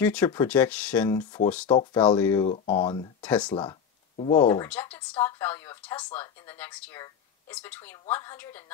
future projection for stock value on Tesla. Whoa. The projected stock value of Tesla in the next year is between $191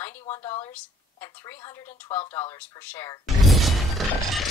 and $312 per share.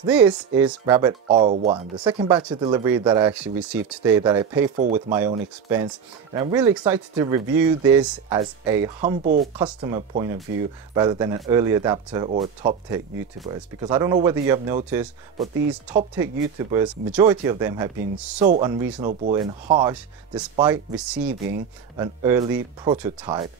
So this is Rabbit R1, the second batch of delivery that I actually received today that I pay for with my own expense. And I'm really excited to review this as a humble customer point of view rather than an early adapter or top tech YouTubers. Because I don't know whether you have noticed, but these top tech YouTubers, majority of them have been so unreasonable and harsh despite receiving an early prototype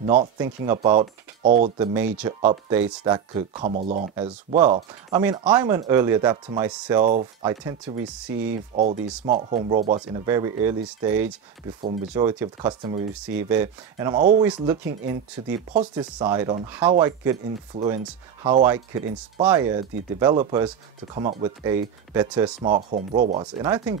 not thinking about all the major updates that could come along as well. I mean, I'm an early adapter myself. I tend to receive all these smart home robots in a very early stage before majority of the customers receive it. And I'm always looking into the positive side on how I could influence, how I could inspire the developers to come up with a better smart home robots. And I think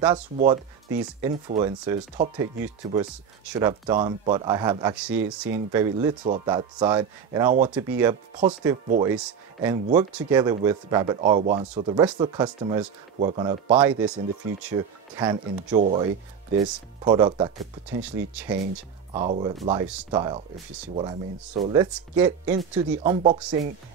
that's what these influencers, top tech YouTubers should have done, but I have actually seen very little of that side. And I want to be a positive voice and work together with Rabbit R1 so the rest of the customers who are going to buy this in the future can enjoy this product that could potentially change our lifestyle if you see what I mean. So let's get into the unboxing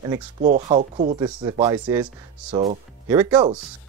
and explore how cool this device is. So here it goes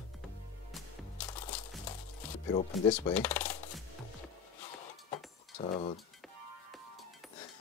it open this way. So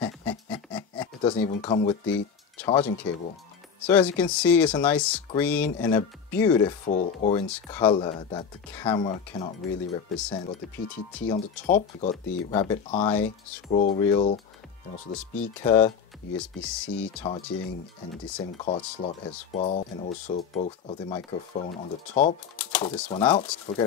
it doesn't even come with the charging cable. So as you can see, it's a nice screen and a beautiful orange color that the camera cannot really represent. Got the PTT on the top, got the rabbit eye scroll wheel, and also the speaker, USB-C charging and the SIM card slot as well, and also both of the microphone on the top. Pull this one out, forget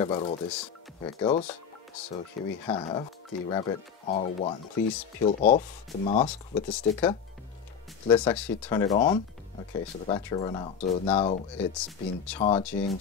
about all this. There it goes. So here we have the Rabbit R1. Please peel off the mask with the sticker. Let's actually turn it on. Okay, so the battery ran out. So now it's been charging.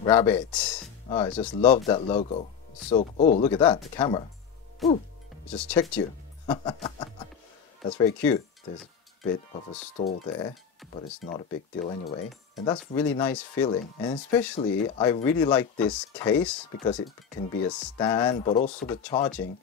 Rabbit. Oh, I just love that logo. So, oh, look at that, the camera. Ooh, it just checked you. that's very cute. There's a bit of a stall there but it's not a big deal anyway. And that's really nice feeling. And especially, I really like this case because it can be a stand, but also the charging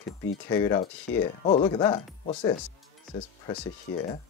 could be carried out here. Oh, look at that. What's this? It says press it here.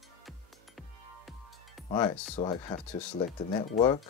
All right, so I have to select the network.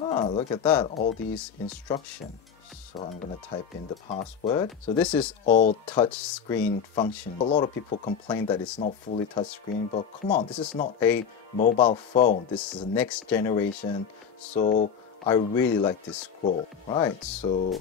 Ah, look at that, all these instructions. So I'm going to type in the password. So this is all touch screen function. A lot of people complain that it's not fully touch screen, but come on, this is not a mobile phone. This is next generation. So I really like this scroll. Right, so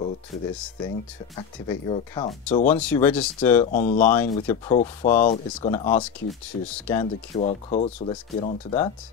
go to this thing to activate your account. So once you register online with your profile, it's going to ask you to scan the QR code. So let's get on to that.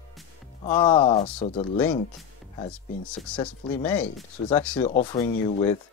Ah, so the link has been successfully made. So it's actually offering you with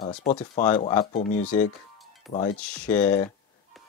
uh, Spotify or Apple Music, right? Share,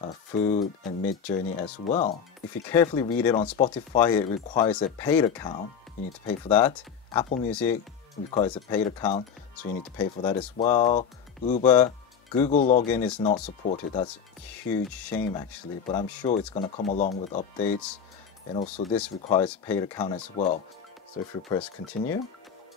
uh, food and Midjourney as well. If you carefully read it on Spotify, it requires a paid account. You need to pay for that. Apple Music requires a paid account, so you need to pay for that as well. Uber, Google login is not supported. That's huge shame actually, but I'm sure it's going to come along with updates. And also this requires a paid account as well. So if you press continue,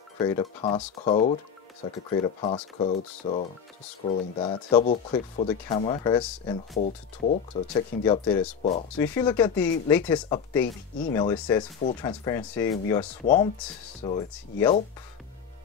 create a passcode. So I could create a passcode, so just scrolling that. Double click for the camera, press and hold to talk. So checking the update as well. So if you look at the latest update email, it says full transparency, we are swamped. So it's Yelp,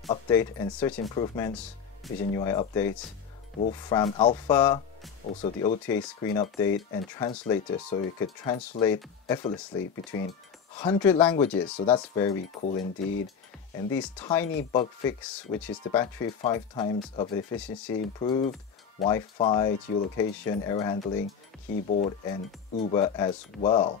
update and search improvements, Vision UI updates, Wolfram Alpha, also the OTA screen update and translator. So you could translate effortlessly between 100 languages so that's very cool indeed and these tiny bug fix which is the battery five times of efficiency improved Wi-Fi, geolocation, error handling, keyboard and Uber as well.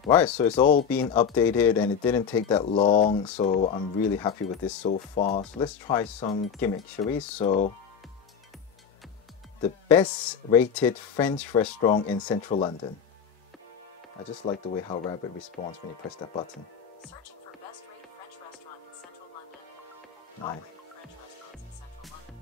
Right, so it's all been updated and it didn't take that long so I'm really happy with this so far. So let's try some gimmicks, shall we? So the best rated French restaurant in central London. I just like the way how Rabbit responds when you press that button. Searching for best rated French restaurant in central London. Nice. French restaurants in central London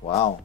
Wow,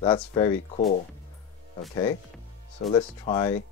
that's very cool. Okay, So let's try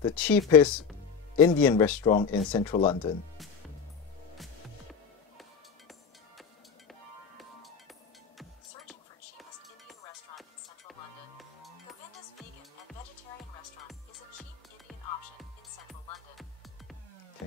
the cheapest Indian restaurant in central London.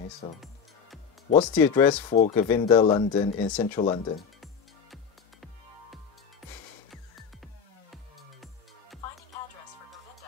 Okay, so what's the address for Govinda London in central London? Finding address for Govinda,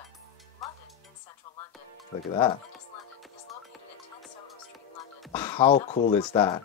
London in central London. Look at that. Govinda's London is located at 10 Soho Street, London. How cool is that?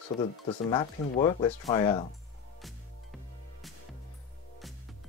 So the, does the mapping work? Let's try out.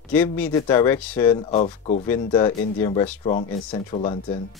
Give me the direction of Govinda Indian restaurant in central London.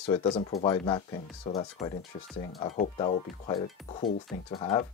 So it doesn't provide mapping, so that's quite interesting. I hope that will be quite a cool thing to have.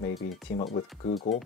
Maybe team up with Google.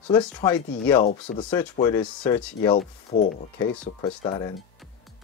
So let's try the Yelp. So the search word is search Yelp for. Okay, so press that in.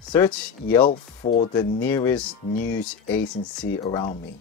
Search Yelp for the nearest news agency around me.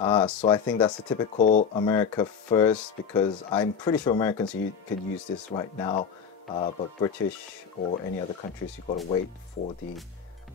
Ah, so I think that's a typical America first because I'm pretty sure Americans you could use this right now, uh, but British or any other countries you've got to wait for the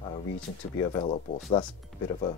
uh, region to be available. So that's a bit of a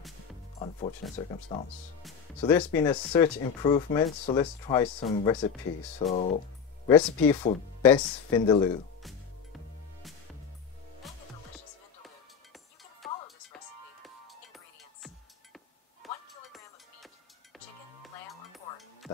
unfortunate circumstance. So there's been a search improvement. So let's try some recipes. So recipe for best vindaloo.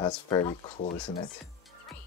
That's very cool, isn't it? 3.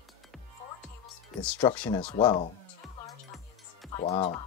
4 tablespoons. Instruction as well. 2 large onions, finely Wow.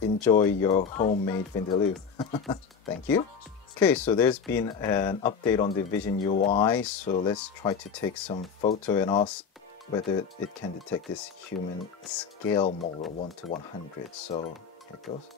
Enjoy your homemade vindaloo. Thank you. Okay, so there's been an update on the Vision UI. So let's try to take some photo and ask whether it can detect this human scale model 1 to 100. So here it goes.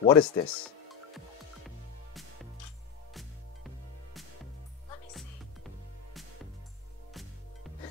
What is this?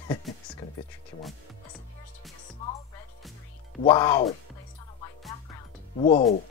it's going to be a tricky one. This appears to be a small red figurine Wow! placed on a white background. Whoa!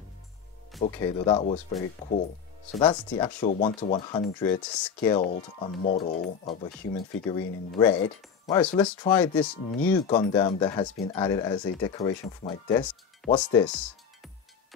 Okay, though that was very cool. So that's the actual 1 to 100 scaled uh, model of a human figurine in red. Alright, so let's try this new Gundam that has been added as a decoration for my desk. What's this?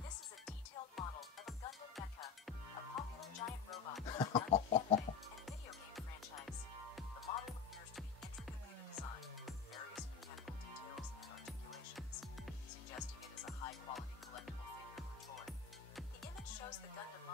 This is a detailed model of a Gundam Mecha, a popular giant robot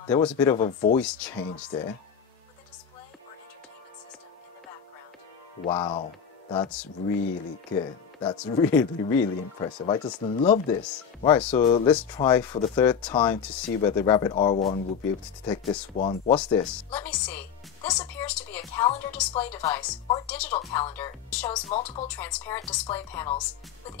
There was a bit of a voice change there. with a display or entertainment system in the. Wow, that's really good. That's really, really impressive. I just love this. Right, so let's try for the third time to see whether Rabbit R1 will be able to detect this one. What's this? Let me see. This appears to be a calendar display device or digital calendar. It shows multiple transparent display panels with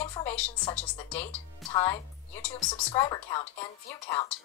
information such as the date, time, YouTube subscriber count, and view count.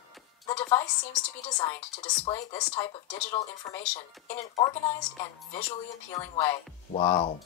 The device seems to be designed to display this type of digital information in an organized and visually appealing way. Wow.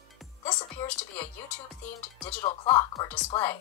This appears to be a YouTube themed digital clock or display.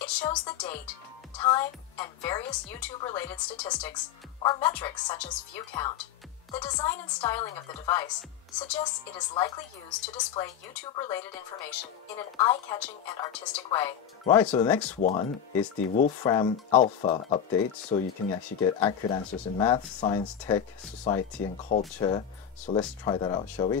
It shows the date, time, and various YouTube related statistics or metrics such as view count. The design and styling of the device suggests it is likely used to display YouTube related information in an eye catching and artistic way. Right, so the next one is the Wolfram Alpha update. So you can actually get accurate answers in math, science, tech, society, and culture. So let's try that out, shall we?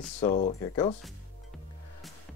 So here it goes.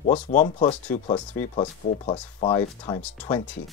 What's 1 plus 2 plus 3 plus 4 plus 5 times 20?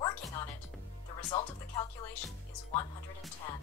Working on it, the result of the calculation is 110.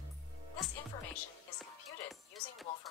This information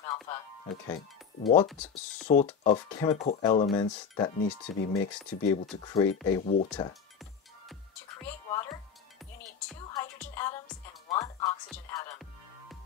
Wolfram Alpha. Okay. What sort of chemical elements that needs to be mixed to be able to create a water? To create water, you need two hydrogen atoms and one oxygen atom.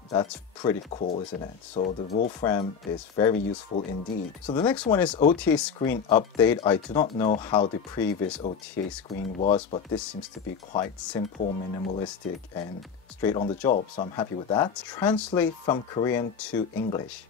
That's pretty cool, isn't it? So the Wolfram is very useful indeed. So the next one is OTA screen update. I do not know how the previous OTA screen was, but this seems to be quite simple, minimalistic, and straight on the job, so I'm happy with that. Translate from Korean to English,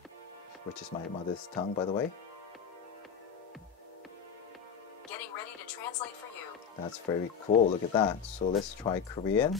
which is my mother's tongue, by the way. Getting ready to translate for you. That's very cool, look at that. So let's try Korean.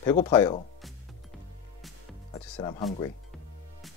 배고파요. I just said I'm hungry.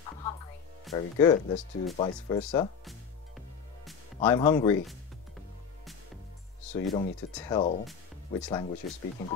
I'm hungry. Very good. Let's do vice versa. I'm hungry. So you don't need to tell which language you're speaking.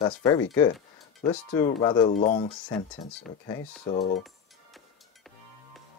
That's very good. Let's do rather long sentence. Okay, so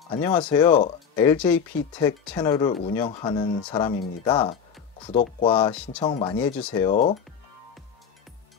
안녕하세요. LJP 텍 채널을 운영하는 사람입니다. 구독과 신청 많이 해주세요.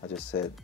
I just said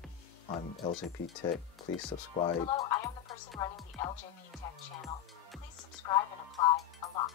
I'm LJP Tech. Please subscribe. Hello, I am the person running the LJP Tech channel. Please subscribe and apply a lot.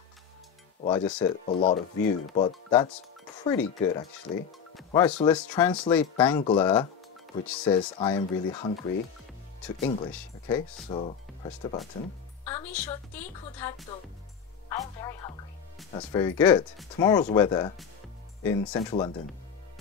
Well, I just said a lot of view, but that's pretty good actually. Right, so let's translate Bangla, which says I am really hungry, to English. Okay, so press the button. আমি সত্যি ক্ষুধার্ত I am very hungry. That's very good. Tomorrow's weather in central London.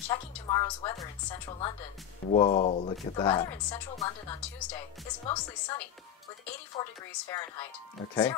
Checking tomorrow's weather in central London. Whoa, look at The that. weather in central London on Tuesday is mostly sunny, with 84 degrees Fahrenheit, Okay. 0%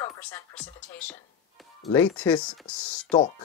precipitation. Latest stock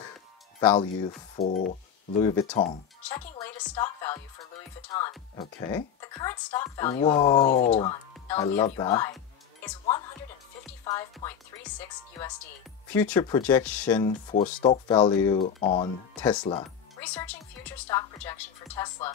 value for Louis Vuitton. Checking latest stock value for Louis Vuitton. Okay. The current stock value Whoa, of Louis Vuitton I love that. LVMUI is 155.36 USD. Future projection for stock value on Tesla. Researching future stock projection for Tesla.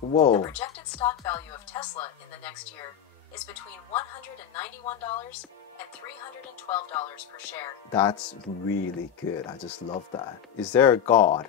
Whoa. The projected stock value of Tesla in the next year is between $191 and $312 per share. that's really good. I just love that. Is there a God?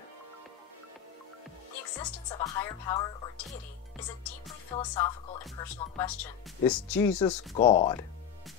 The existence of a higher power or deity is a deeply philosophical and personal question. Is Jesus God?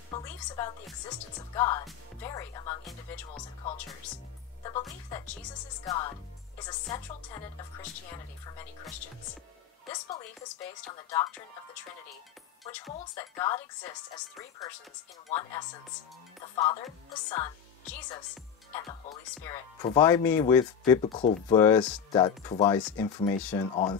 Beliefs about the existence of God vary among individuals and cultures. The belief that Jesus is God is a central tenet of Christianity for many Christians. This belief is based on the doctrine of the Trinity, which holds that God exists as three persons in one essence the Father, the Son, Jesus, and the Holy Spirit. Provide me with biblical verse that provides information on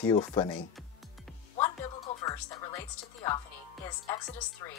theophany. One biblical verse that relates to theophany is Exodus 3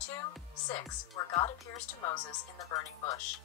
2 6, where God appears to Moses in the burning bush.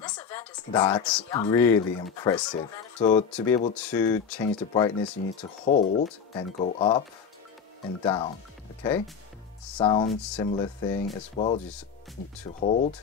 This event is That's really impressive. So to be able to change the brightness, you need to hold and go up and down. Okay. Sound similar thing as well. Just need to hold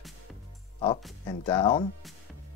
up and down.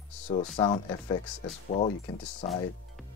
So sound effects as well. You can decide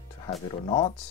to have it or not.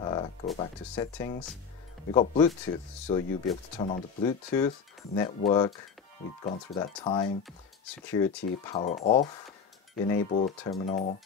Uh, go back to settings. We got Bluetooth, so you'll be able to turn on the Bluetooth network. We've gone through that time. Security power off. Enable terminal.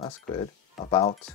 That's good. About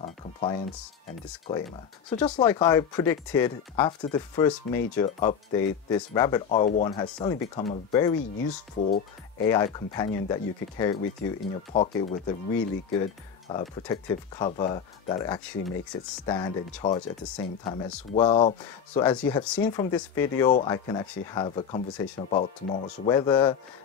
uh, compliance and disclaimer. So just like I predicted, after the first major update, this Rabbit R1 has suddenly become a very useful AI companion that you could carry with you in your pocket with a really good uh, protective cover that actually makes it stand and charge at the same time as well. So as you have seen from this video, I can actually have a conversation about tomorrow's weather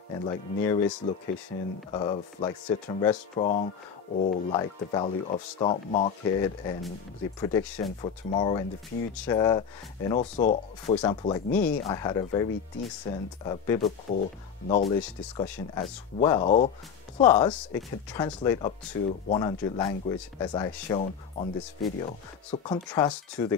and like nearest location of like certain restaurant or like the value of stock market and the prediction for tomorrow and the future and also for example like me i had a very decent uh, biblical knowledge discussion as well plus it can translate up to 100 language as i shown on this video so contrast to the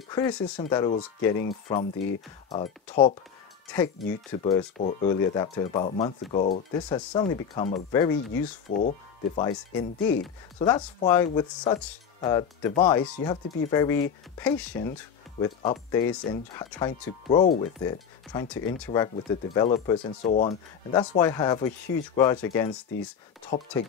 criticism that i was getting from the uh, top tech YouTubers or early adapter about a month ago, this has suddenly become a very useful device indeed. So that's why with such a device, you have to be very patient with updates and trying to grow with it, trying to interact with the developers and so on. And that's why I have a huge grudge against these top tech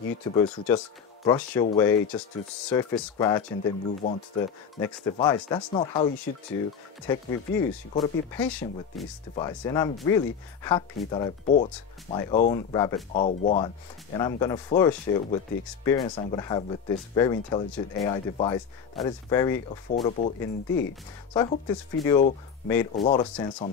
YouTubers who just brush your way just to surface scratch and then move on to the next device. That's not how you should do tech reviews. You've got to be patient with these devices. And I'm really happy that I bought my own Rabbit R1 and I'm going to flourish it with the experience I'm going to have with this very intelligent AI device that is very affordable indeed. So I hope this video made a lot of sense on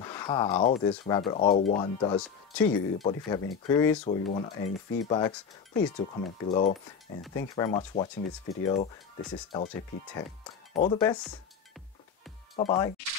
how this Rabbit R1 does to you. But if you have any queries or you want any feedbacks, please do comment below. And thank you very much for watching this video. This is LJP Tech. All the best. Bye bye.